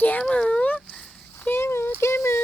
แก้หมูแก้หมูแก้หมู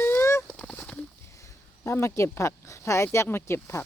ถ้ามาเก็บผัก พาไอ้แจ็คมาเก็บผัก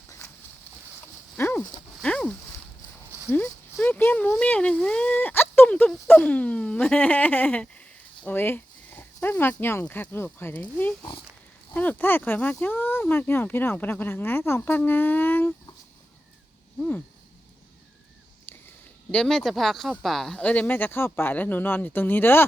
เอ้า เอ้าหืมแก้หมูแม่นะฮะอะตุ่มตุ่มตุ่มโอ้ยไว้มักย่องคักลูกข่อยเลยถ้าลูกท้ายข่อยมักย่องมักย่องพี่น้องพนักพนักงานของปังงางอืมเดี๋ยวแม่จะพาเข้าป่า เออเดี๋ยวแม่จะเข้าป่าแล้วหนูนอนอยู่ตรงนี้เด้อ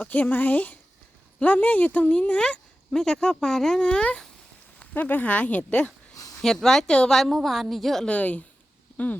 โอเคไหมแล้วแม่อยู่ตรงนี้นะแม่จะเข้าป่าแล้วนะแม่ไปหาเห็ดเด้อเห็ดไว้เจอไว้เมื่อวานนี่เยอะเลย อืม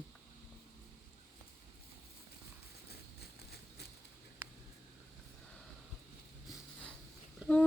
เอ้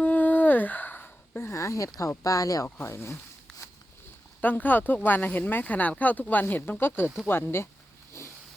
ยไปหาเห็ดเข่าปลาแล้วข่อยเนี่ยต้องเข้าทุกวันนะเห็นไหมขนาดเข้าทุกวันเห็ดมันก็เกิดทุกวันเด้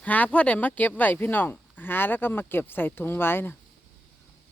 หาพ่อได้มาเก็บไว้พี่น้อง หาแล้วก็มาเก็บใส่ถุงไว้นะ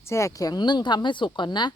แช่แข็งนึ่งทำให้สุกก่อนนะ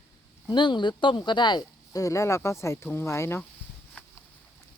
นึ่งหรือต้มก็ได้ เออ แล้วเราก็ใส่ถุงไว้เนาะ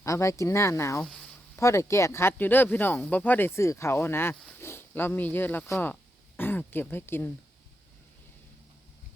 เอาไว้กินหน้าหนาวพ่อได้แก้คัดอยู่เด้อพี่น้องบ่พ่อได้ซื้อเขานะ เรามีเยอะแล้วก็เก็บให้กิน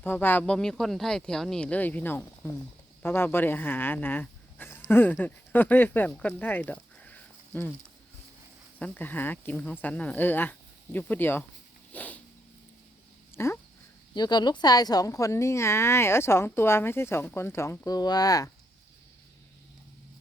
เพราะว่าบ่มีคนไทยแถวนี้เลยพี่น้องอืมเพราะว่าบ่ได้หานะไม่เพื่อนคนไทยดอก อืมฉันก็หากินของฉันน่ะเอออะอยู่ผู้เดียวเอ้า อยู่กับลูกชายสองคนนี่ไงเออสองตัวไม่ใช่สองคนสองตัว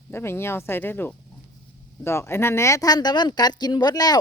ได้ไปเหี่ยวใส่ได้ลูกดอกไอ้นั่นแหละท่านตะวันกัดกินหมดแล้ว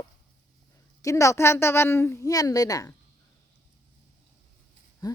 กินดอกท่านตะวันเฮี้ยนเลยน่ะฮะ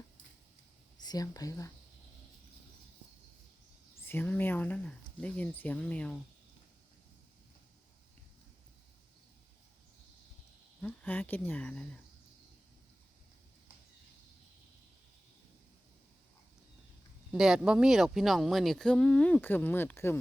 เสียงไผวะเสียงแมวนั่นน่ะ ได้ยินเสียงแมวฮะหากินหญ้านั่นน่ะ แดดบ่มีดอกพี่น้องเมื่อนี่คึมคึมมืดคึม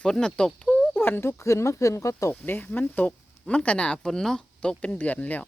ฝนน่ะตกทุกวันทุกคืนเมื่อคืนก็ตกเด้ มันตก มันกระหนาฝนเนาะตกเป็นเดือนแล้ว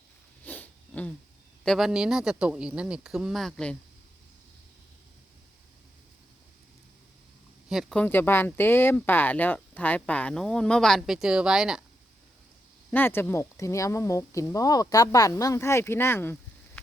อืม แต่วันนี้น่าจะตกอีกนั่นนี่คึ้มมากเลย เห็ดคงจะบานเต็มป่าแล้วท้ายป่าโน่นเมื่อวานไปเจอไว้น่ะ น่าจะหมกทีนี้เอามาหมกกินบ่กลับบ้านเมืองไทยพี่นั่ง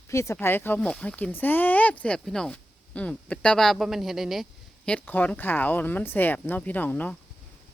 พี่สะพ้ยเขาหมกให้กินแซ่บแซ่บพี่น้อง อืมเป็นตาบาบ่มันเห็ดไอ้นี้เห็ดขอนขาวมันแซ่บเนาะพี่น้องเนาะ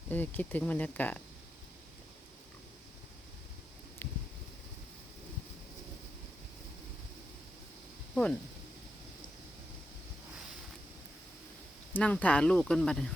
เออคิดถึงบรรยากาศพุ่นนั่งถาลูกกันบัดนี้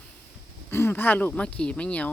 พาลูกมาขี่ม่เหี่ยว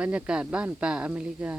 บรรยากาศบ้านป่าอเมริกา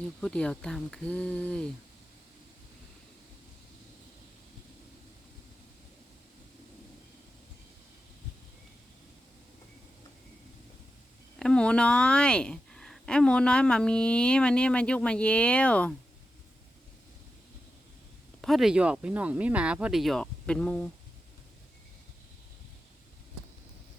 อยู่ผู้เดียวตามเคยไอหมูน้อย ไอหมูน้อยมามีมานี่มายุกมาเยวพ่อได้หยอกพี่น้องไมีหมาพ่อได้หยอกเป็นมู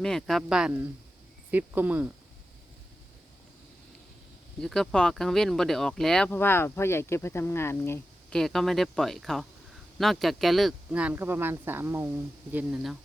แม่กลับบ้าน สิบกว่ามืออยู่ก็พอกลางเว้นบ่ได้ออกแล้ว เพราะว่าพ่อใหญ่แกไปทำงานไง แกก็ไม่ได้ปล่อยเขา นอกจากแกเลิกงานก็ประมาณสามโมงเย็นนะเนาะ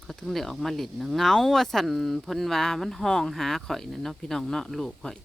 เขาถึงได้ออกมาหลินนะเงาว่าสันพนวามันห้องหาข่อยนะเนาะพี่น้องเนาะลูกข่อย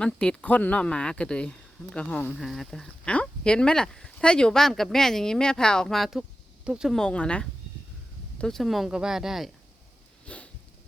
มันติดคนเนาะหมาก็เลยมันก็ห้องหาจ้ะเอ้าเห็นไหมล่ะ ถ้าอยู่บ้านกับแม่อย่างนี้แม่พาออกมาทุกทุกชั่วโมงอะนะทุกชั่วโมงก็ว่าได้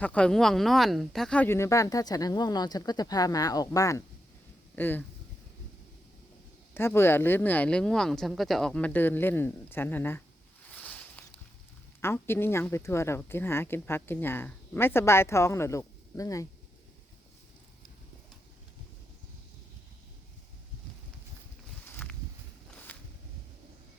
ผักข่อยง่วงนอน ถ้าเข้าอยู่ในบ้าน ถ้าฉันง่วงนอน ฉันก็จะพาหมาออกบ้าน เออ ถ้าเบื่อหรือเหนื่อยหรือง่วง ฉันก็จะออกมาเดินเล่นฉันนะนะ เอากินนี่ยังไปทัวร์เรากินหากินพักกินยาไม่สบายท้องเหรอลูกหรือไง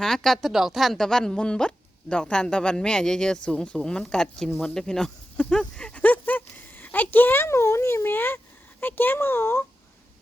หากัดแตะดอกท่านตะวันมุนบดดอกท่านตะวันแม่เยอะๆสูงสูงๆมันกัดกินหมดเลยพี่น้องไอ้แก้หมูนี่แม่ไอ้แก้หมู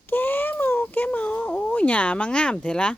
แก้หมูแก้หมูโอ้ยหญ้ามางามเถอะละ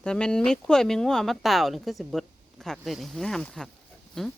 แต่มันไม่คุ้ยไม่งัวมาเต่านี่คือสิบดคักเลยนี่งามคักอืม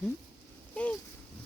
อืมเอ้ย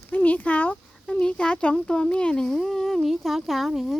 ไม่มีขาไม่มีขาจ้องตัวแม่หนึ่งมีเช้าเช้าหนึ่งเอ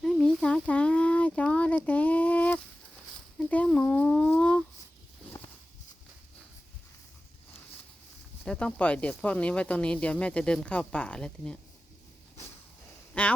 ไม่มีจ้าจ้าจอเด็กๆ เด็กหมูแล้วต้องปล่อยเด็กพวกนี้ไว้ตรงนี้เดี๋ยวแม่จะเดินเข้าป่าแล้วทีเนี้ยเอา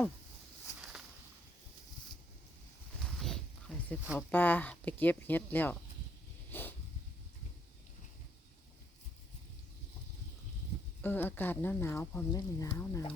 คอยสิเขาป่าไปเก็บเห็ดแล้วเอออากาศหนาวหนาวๆพร้อมได้หนาวหนาว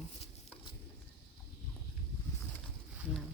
หนาว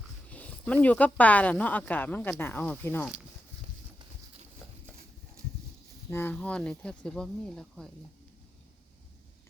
มันอยู่กับป่าแหละเนาะอากาศมันก็หนาวอะพี่น้องห นาห้อนในแทบสิบ่มีแล้วค่อยเลย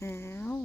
อ้าว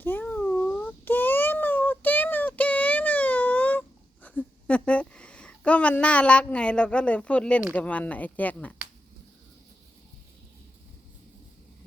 แก้วแก้วหมูแก้วหมูแก้วหมูก็มันน่ารักไงเราก็เลยพูดเล่นกับมันนะไอ้แจ๊กน่ะ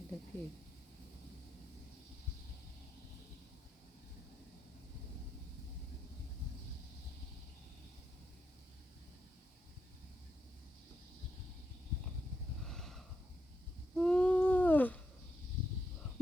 เด็กพี่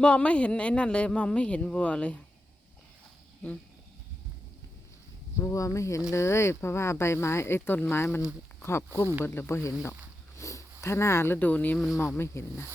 มองไม่เห็นไอ้นั่นเลย มองไม่เห็นวัวเลยวัวไม่เห็นเลย เพราะว่าใบไม้ไอ้ต้นไม้มันขอบคุ้มเบิดเลยพอเห็นดอก ถ้าหน้าฤดูนี้มันมองไม่เห็นนะ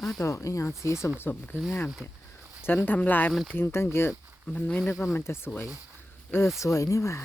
อ้าดอกไอ้อย่างสีสมๆคืองามเถอะฉันทำลายมันทิ้งตั้งเยอะ มันไม่นึกว่ามันจะสวย เออสวยนี่หว่า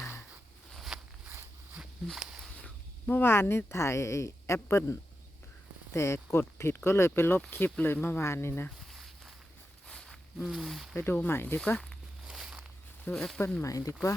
เมื่อวานนี่ถ่ายไอแอปเปิล แต่กดผิดก็เลยไปลบคลิปเลยเมื่อวานนี้นะ อืม ไปดูใหม่ดีกว่า ดูแอปเปิลใหม่ดีกว่า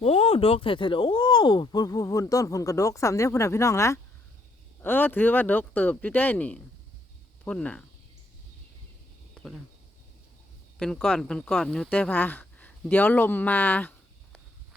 โอ้ดกเถิดโอ้พุ่นพุ่นพุ่นต้นพุ่นกระดกสามเดียวพุ่นน่ะพี่น้องนะ เออ ถือว่าดกเติบอยู่ได้นี่ พุ่นน่ะพุ่นน่ะ เป็นก้อนเป็นก้อนอยู่แต่ว่าเดี๋ยวลมมา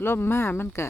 ลมมามันก็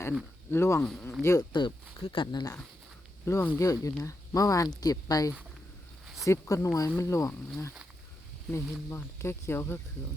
ล่วงเยอะเติบคือกันนั่นแหละล่วงเยอะอยู่นะเมื่อวานเก็บไปสิบกว่าหน่วยมันล่วงนะนี่เห็นบอลแค่เขียวแค่เขียว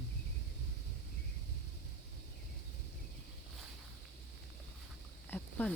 แอปเปิ้ล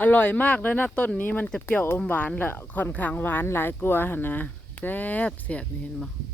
อร่อยมากเลยนะต้นนี้มันจะเปรี้ยวอมหวานละค่อนข้างหวานหลายกลัวนะแซ่บเสียบนี่เห็นบ่บอก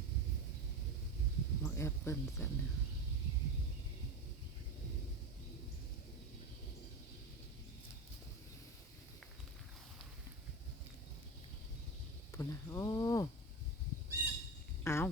อปเปิลสันพุ่นนะโอ้อ้าว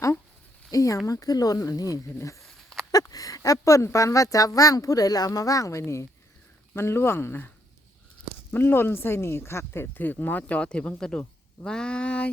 เอีหยังมันคือลนอันนี้สิเนี่ยแอปเปิลปันว่าจับว่างผู้ใดแล้วเอามาว่างไว้นี่ มันล่วงนะมันลนใส่นี่คักแต่ถือหมอจอถือบังกระดูวาย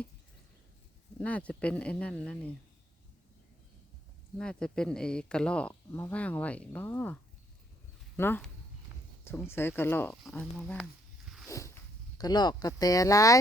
น่าจะเป็นไอ้นั่นนะนี่ น่าจะเป็นไอ้กระลอกมาว่างไว้บ่เนาะสงสัยกระลอกเอามาว่าง กระลอกกระแตลาย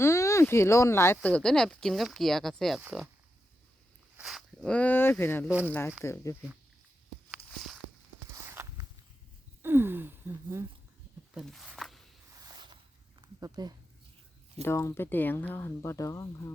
อืมผีโล่นหลายเติบด้วยเนี่ยกินกับเกียร์ก็แซ่บตัวเอ้ยผีน่ะโล่นหลายเติบอยู่พี่อืมอื้อหือแอปเปิ้ลก็ไปดองไปแดงเท่าหันบ่ดองเฮา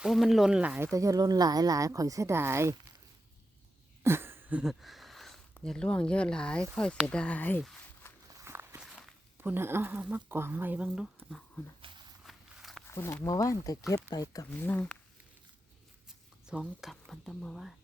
โอ้มันล่นหลายแต่อย่าล่นหลายหลายข่อยเสียดายอย่าล่วงเยอะหลาย ค่อยเสียดาย พุ่นนะเอาเอามากวางไว้บ้างดูเอานะพุ่นนะเมื่อวานก็เก็บไปกำหนึ่งสองกำมันตั้งเมื่อวาน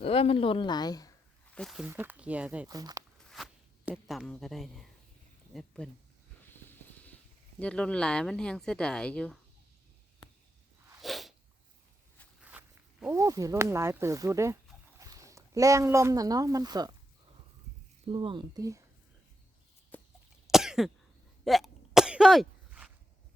เออมันลนหลายไปกินกับเกียร์ได้ต้องไปต่ำก็ได้เนี่ยแอปเปิ้ลอย่าลนหลายมันแห้งเสียดายอยู่ โอ้ผีลนหลายเติบอยู่เด้แรงลมน่ะเนาะมันก็ ล่วงที่เฮ้ย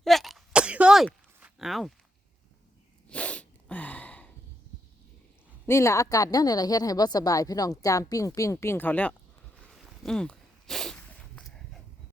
เฮ้ยเฮ้ยเอานี่แหละอากาศเนี่ยนี่แหละเฮ็ดให้บ่สบาย พี่น้องจามปิ้งปิ้งปิ้งเขาแล้ว อืม